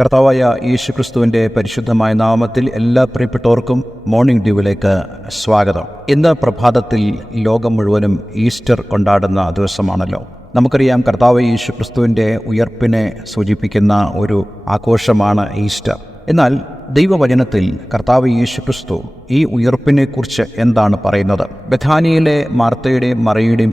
കർത്താവായ യേശു ക്രിസ്തുവിന്റെ പരിശുദ്ധമായ നാമത്തിൽ എല്ലാ പ്രിയപ്പെട്ടവർക്കും മോർണിംഗ് ഡ്യൂവിലേക്ക് സ്വാഗതം. ഇന്ന് പ്രഭാതത്തിൽ ലോകം മുഴുവനും ഈസ്റ്റർ കൊണ്ടാടുന്ന ദിവസമാണല്ലോ. നമുക്കറിയാം കർത്താവ് യേശു ക്രിസ്തുവിന്റെ ഉയർപ്പിനെ സൂചിപ്പിക്കുന്ന ഒരു ആഘോഷമാണ് ഈസ്റ്റർ. എന്നാൽ ദൈവവചനത്തിൽ കർത്താവ് യേശു ക്രിസ്തു ഈ ഉയർപ്പിനെക്കുറിച്ച് എന്താണ് പറയുന്നത്? ബഥാനിയിലെ മാർത്തയുടെയും മറിയുടെയും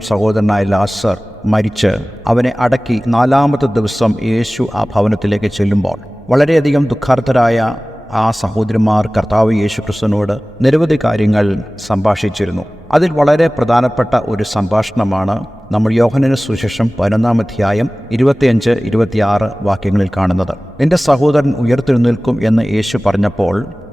സഹോദരനായ ലാസർ മരിച്ച് അവനെ അടക്കി നാലാമത്തെ ദിവസം യേശു ആ ഭവനത്തിലേക്ക് ചെല്ലുമ്പോൾ വളരെയധികം ദുഃഖാർത്ഥരായ ആ സഹോദരിമാർ കർത്താവ് യേശു ക്രിസ്തുവിനോട് നിരവധി കാര്യങ്ങൾ സംഭാഷിച്ചിരുന്നു. അതിൽ വളരെ പ്രധാനപ്പെട്ട ഒരു സംഭാഷണമാണ് നമ്മൾ യോഹനന് സുശേഷം പതിനൊന്നാം അധ്യായം ഇരുപത്തിയഞ്ച് ഇരുപത്തിയാറ് വാക്യങ്ങളിൽ കാണുന്നത്. നിന്റെ സഹോദരൻ ഉയർത്തെഴുന്നേൽക്കും എന്ന് യേശു പറഞ്ഞപ്പോൾ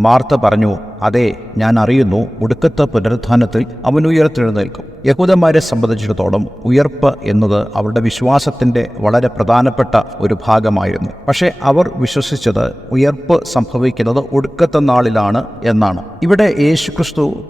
മാർത്ത പറഞ്ഞു അതെ ഞാൻ അറിയുന്നു ഒടുക്കത്തെ പുനരുത്ഥാനത്തിൽ അവൻ ഉയർത്തെഴുന്നേൽക്കും. യഹൂദന്മാരെ സംബന്ധിച്ചിടത്തോളം ഉയർപ്പ് എന്നത് അവരുടെ വിശ്വാസത്തിന്റെ വളരെ പ്രധാനപ്പെട്ട ഒരു ഭാഗമായിരുന്നു. പക്ഷേ അവർ വിശ്വസിച്ചത് ഉയർപ്പ് സംഭവിക്കുന്നത് ഒടുക്കത്തെ നാളിലാണ് എന്നാണ്. ഇവിടെ യേശുക്രിസ്തു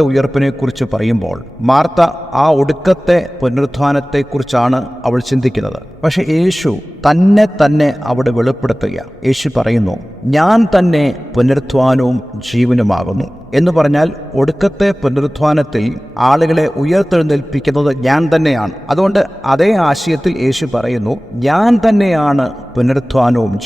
ഉയർപ്പിനെ കുറിച്ച് പറയുമ്പോൾ മാർത്ത ആ ഒടുക്കത്തെ പുനരുത്ഥാനത്തെക്കുറിച്ചാണ് അവൾ ചിന്തിക്കുന്നത്. പക്ഷേ യേശു തന്നെ തന്നെ അവിടെ വെളിപ്പെടുത്തുക. യേശു പറയുന്നു ഞാൻ തന്നെ പുനരുത്ഥാനവും ജീവനുമാകുന്നു. എന്ന് പറഞ്ഞാൽ ഒടുക്കത്തെ പുനരുത്ഥാനത്തിൽ ആളുകളെ ഉയർത്തെഴുന്നേൽപ്പിക്കുന്നത് ഞാൻ തന്നെയാണ്. അതുകൊണ്ട് അതേ ആശയത്തിൽ യേശു പറയുന്നു ഞാൻ തന്നെയാണ് പുനരുത്ഥാനവും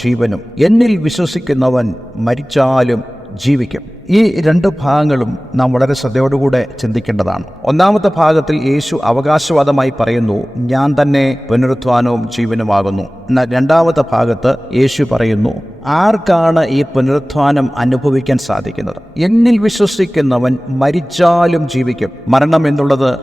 ജീവനും. എന്നിൽ വിശ്വസിക്കുന്നവൻ മരിച്ചാലും ജീവിക്കും. ഈ രണ്ട് ഭാഗങ്ങളും നാം വളരെ ശ്രദ്ധയോടുകൂടെ ചിന്തിക്കേണ്ടതാണ്. ഒന്നാമത്തെ ഭാഗത്തിൽ യേശു അവകാശവാദമായി പറയുന്നു ഞാൻ തന്നെ പുനരുത്ഥാനവും ജീവനുമാകുന്നു. എന്നാൽ രണ്ടാമത്തെ ഭാഗത്ത് യേശു പറയുന്നു ആർക്കാണ് ഈ പുനരുത്ഥാനം അനുഭവിക്കാൻ സാധിക്കുന്നത്? എന്നിൽ വിശ്വസിക്കുന്നവൻ മരിച്ചാലും ജീവിക്കും. മരണം എന്നുള്ളത്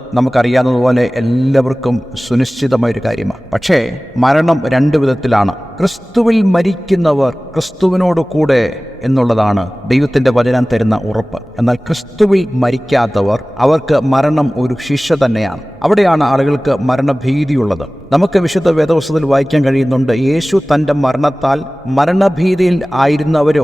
നമുക്കറിയാവുന്നതുപോലെ എല്ലാവർക്കും സുനിശ്ചിതമായ ഒരു കാര്യമാണ്. പക്ഷേ മരണം രണ്ട് വിധത്തിലാണ്. ക്രിസ്തുവിൽ മരിക്കുന്നവർ ക്രിസ്തുവിനോട് കൂടെ എന്നുള്ളതാണ് ദൈവത്തിന്റെ വചനം തരുന്ന ഉറപ്പ്. എന്നാൽ ക്രിസ്തുവിൽ മരിക്കാത്തവർ അവർക്ക് മരണം ഒരു ശിക്ഷ തന്നെയാണ്. അവിടെയാണ് ആളുകൾക്ക് മരണഭീതിയുള്ളത്. നമുക്ക് വിശുദ്ധ വേദവസ്തുത്തിൽ വായിക്കാൻ കഴിയുന്നുണ്ട് യേശു തന്റെ മരണത്താൽ മരണഭീതിയിൽ ആയിരുന്നവരെ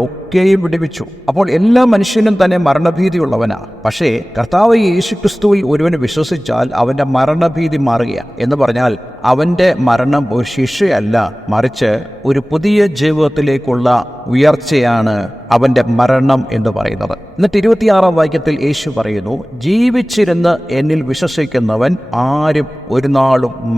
ഒക്കെയും വിടിവിച്ചു. അപ്പോൾ എല്ലാ മനുഷ്യനും തന്നെ മരണഭീതിയുള്ളവനാ. പക്ഷേ കർത്താവ് യേശു ക്രിസ്തുവിൽ ഒരുവന് വിശ്വസിച്ചാൽ അവന്റെ മരണഭീതി മാറുകയാണ് എന്ന് പറഞ്ഞാൽ അവന്റെ മരണം ഒരു ശിക്ഷയല്ല മറിച്ച് ഒരു പുതിയ ജീവിതത്തിലേക്കുള്ള ഉയർച്ചയാണ് അവന്റെ മരണം എന്ന് പറയുന്നത്. എന്നിട്ട് ഇരുപത്തിയാറാം വാക്യത്തിൽ യേശു പറയുന്നു ജീവിച്ചിരുന്ന് എന്നിൽ വിശ്വസിക്കുന്നവൻ ആരും ഒരു നാളും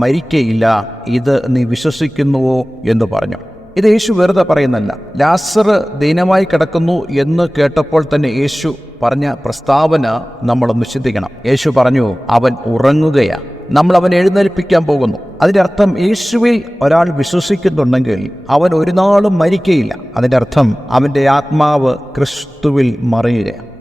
മരിക്കയില്ല. ഇത് നീ വിശ്വസിക്കുന്നുവോ? എന്ന് പറഞ്ഞു. ഇത് യേശു വെറുതെ പറയുന്നല്ല ലാസർ ദീനമായി കിടക്കുന്നു എന്ന് കേട്ടപ്പോൾ തന്നെ യേശു പറഞ്ഞ പ്രസ്താവന നമ്മളൊന്ന് ചിന്തിക്കണം യേശു പറഞ്ഞു അവൻ ഉറങ്ങുകയാണ് നമ്മൾ അവൻ എഴുന്നേൽപ്പിക്കാൻ പോകുന്നു. അതിന്റെ അർത്ഥം യേശുവിൽ ഒരാൾ വിശ്വസിക്കുന്നുണ്ടെങ്കിൽ അവൻ ഒരു നാളും മരിക്കയില്ല. അതിന്റെ അർത്ഥം അവന്റെ ആത്മാവ് ക്രിസ്തുവിൽ മറിയുകയാണ്.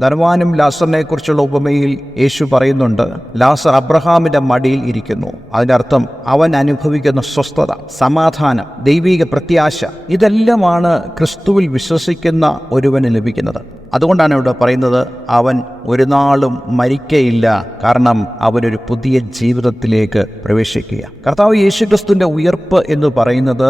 ധനവാനും ലാസറിനെ കുറിച്ചുള്ള ഉപമയിൽ യേശു പറയുന്നുണ്ട് ലാസർ അബ്രഹാമിന്റെ മടിയിൽ ഇരിക്കുന്നു. അതിന്റെ അർത്ഥം അവൻ അനുഭവിക്കുന്ന സ്വസ്ഥത സമാധാനം ദൈവിക പ്രത്യാശ ഇതെല്ലാമാണ് ക്രിസ്തുവിൽ വിശ്വസിക്കുന്ന ഒരുവന് ലഭിക്കുന്നത്. അതുകൊണ്ടാണ് ഇവിടെ പറയുന്നത് അവൻ ഒരു നാളും മരിക്കയില്ല. കാരണം അവനൊരു പുതിയ ജീവിതത്തിലേക്ക് പ്രവേശിക്കുക. കർത്താവ് യേശുക്രിസ്തുവിന്റെ ഉയർപ്പ് എന്ന് പറയുന്നത്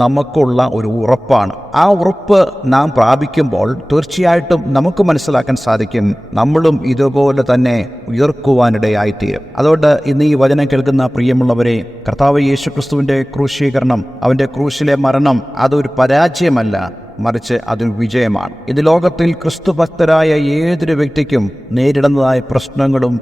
നമുക്കുള്ള ഒരു ഉറപ്പാണ്. ആ ഉറപ്പ് നാം പ്രാപിക്കുമ്പോൾ തീർച്ചയായിട്ടും നമുക്ക് മനസ്സിലാക്കാൻ സാധിക്കും നമ്മളും ഇതുപോലെ തന്നെ ഉയർക്കുവാനിടയായിത്തീരും. അതുകൊണ്ട് ഇന്ന് ഈ വചനം കേൾക്കുന്ന പ്രിയമുള്ളവരെ കർത്താവ് യേശുക്രിസ്തുവിന്റെ ക്രൂശീകരണം അവന്റെ ക്രൂശിലെ മരണം അതൊരു പരാജയമല്ല. മറിച്ച് അതൊരു വിജയമാണ്. ഇത് ലോകത്തിൽ ക്രിസ്തുഭക്തരായ ഏതൊരു വ്യക്തിക്കും നേരിടുന്നതായ പ്രശ്നങ്ങളും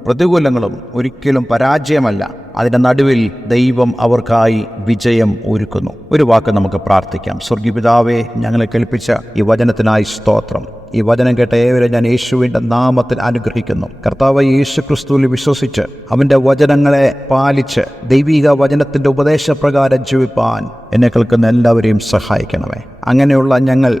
പ്രതികൂലങ്ങളും ഒരിക്കലും പരാജയമല്ല. അതിന്റെ നടുവിൽ ദൈവം അവർക്കായി വിജയം ഒരുക്കുന്നു. ഒരു വാക്ക് നമുക്ക് പ്രാർത്ഥിക്കാം. സ്വർഗീപിതാവെ ഞങ്ങളെ കേൾപ്പിച്ച ഈ വചനത്തിനായി സ്തോത്രം. ഈ വചനം കേട്ട ഏവരെ ഞാൻ യേശുവിന്റെ നാമത്തിൽ അനുഗ്രഹിക്കുന്നു. കർത്താവ് യേശു ക്രിസ്തുവിൽ വിശ്വസിച്ച് അവന്റെ വചനങ്ങളെ പാലിച്ച് ദൈവിക വചനത്തിന്റെ ഉപദേശപ്രകാരം ജീവിപ്പാൻ എന്നെ കേൾക്കുന്ന എല്ലാവരെയും സഹായിക്കണമേ. അങ്ങനെയുള്ള ഞങ്ങൾ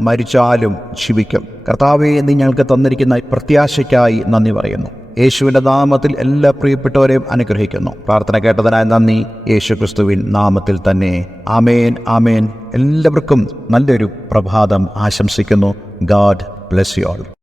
മരിച്ചാലും ജീവിക്കും. കർത്താവെ നീ ഞങ്ങൾക്ക് തന്നിരിക്കുന്ന പ്രത്യാശയ്ക്കായി നന്ദി പറയുന്നു. യേശുവിന്റെ നാമത്തിൽ എല്ലാ പ്രിയപ്പെട്ടവരെയും അനുഗ്രഹിക്കുന്നു. പ്രാർത്ഥന കേട്ടതിനായി നന്ദി. യേശു ക്രിസ്തുവിൻ നാമത്തിൽ തന്നെ. ആമേൻ ആമേൻ. എല്ലാവർക്കും നല്ലൊരു പ്രഭാതം ആശംസിക്കുന്നു. God bless you all.